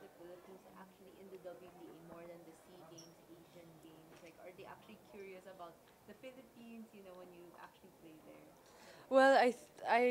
the Philippines actually in the WTA more than the SEA Games, Asian Games? Like, are they actually curious about the Philippines? You know, when you actually play there. Well, I I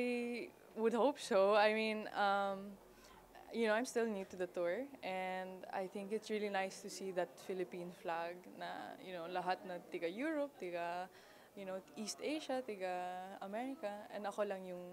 would hope so. I mean, um, you know, I'm still new to the tour, and I think it's really nice to see that Philippine flag. Na you know, lahat na tiga Europe, tiga you know East Asia, tiga America, and ako lang yung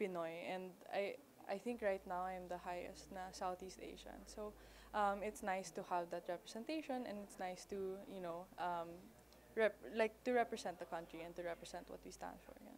Pinoy. And I I think right now I'm the highest na Southeast Asian. So um, it's nice to have that representation, and it's nice to you know um, rep- like to represent the country and to represent what we stand for. Yeah.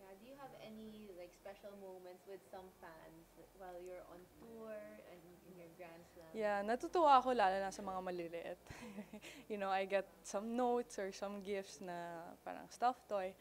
Yeah. Do you have any like special moments with some fans while you're on tour and in your Grand Slam? Yeah, natutuwa ako lalo na sa mga maliliit. you know, I get some notes or some gifts na parang stuffed toy.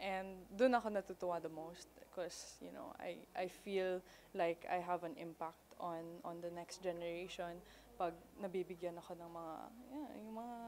And dun ako natutuwa the most because, you know, I, I feel like I have an impact on on the next generation pag nabibigyan ako ng mga, yeah, yung mga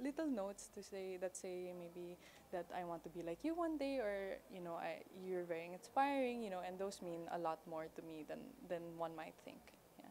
little notes to say, that say maybe that I want to be like you one day or, you know, I, you're very inspiring, you know, and those mean a lot more to me than, than one might think. Yeah.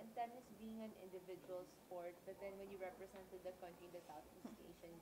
And tennis being an individual sport, but then when you represented the country in the Southeast Asian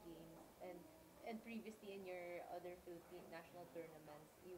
and previously in your other Philippine national tournaments, you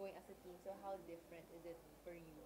going as a team. So how different is it for you?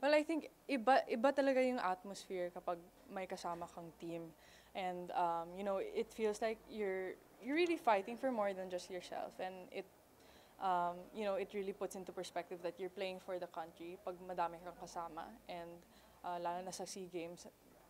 Well, I think iba iba talaga yung atmosphere kapag may kasama kang team. And um, you know, it feels like you're you're really fighting for more than just yourself and it um, you know, it really puts into perspective that you're playing for the country pag madami kang kasama and uh, lalo na sa SEA Games,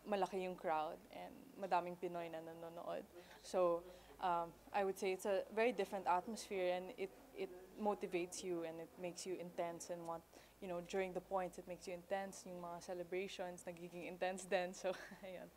malaki yung crowd and madaming Pinoy na nanonood. So, um, I would say it's a very different atmosphere and it it motivates you and it makes you intense and want you know during the points it makes you intense. Yung mga celebrations nagiging intense din. So ayun